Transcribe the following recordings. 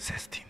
16.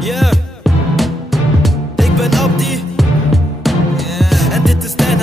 Yeah, ik ben Abdi. Yeah. En dit is Den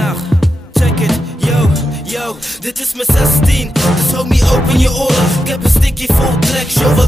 Check it, yo, yo. Dit is mijn 16. Dus homie, open je oren. Ik heb een sticky vol track show.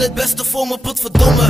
Het beste voor me, potverdomme.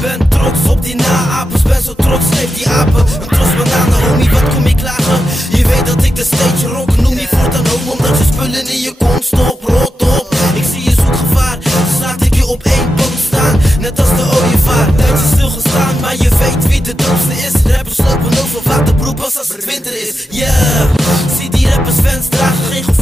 Ben trots op die naapers, ben zo trots, geef die apen. Een tros bananen, homie, wat kom je klagen? Je weet dat ik de stage rock, noem. Je voortaan homo Omdat je spullen in je kont stop, rot op Ik zie je zoek gevaar, dus laat ik je op één boot staan Net als de ooievaar, tijdje stilgestaan Maar je weet wie de domste is. Rappers lopen over waterbroek pas als het winter is. Yeah, zie die rappers fans dragen Geen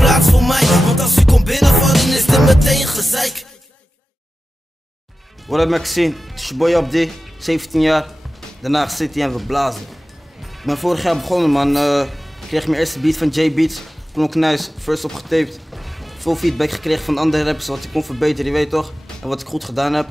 plaats voor mij Want als u komt binnenvallen is dit meteen gezeik What up Maxine? Het is je boy die, 17 jaar. Daarna City en we blazen. Ik ben vorig jaar begonnen man. Eh, ik kreeg mijn eerste beat van J Beats. Klonk nice, first opgetaped. Veel feedback gekregen van andere rappers wat ik kon verbeteren, je weet toch? En wat ik goed gedaan heb.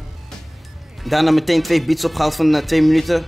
Daarna meteen twee beats opgehaald van uh, twee minuten.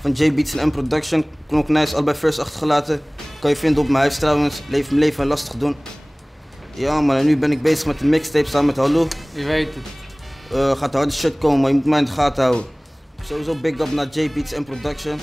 Van J Beats en M Production. Klonk nice, allebei first achtergelaten. Kan je vinden op mijn huis trouwens. Leef mijn leven en lastig doen. Ja man, en nu ben ik bezig met de mixtape samen met Hallo. Je weet het. Eh, gaat harde shit komen, maar je moet mij in de gaten houden. Sowieso big up naar J Beats en Production.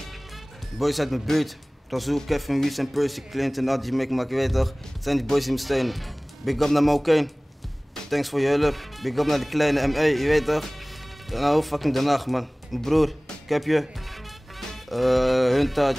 Boys uit mijn buurt. Razoo, Kevin, Wies en Percy, Clint en Adji Mick, je weet toch? Het zijn die boys die me steunen. Big up naar Mokane. Thanks voor je hulp. Big up naar de kleine ME, je weet toch? En nou, fucking de nacht man. Mijn broer, ik heb je. Uh, Hunta,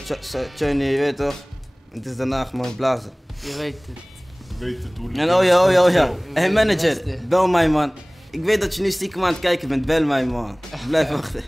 Chani, je weet toch? Het is nacht man, blazen. Je weet het. Weet het hoe En oh ja, oh ja, oh ja. Hey manager, bel mij man. Ik weet dat je nu stiekem aan het kijken bent, bel mij man. Blijf wachten.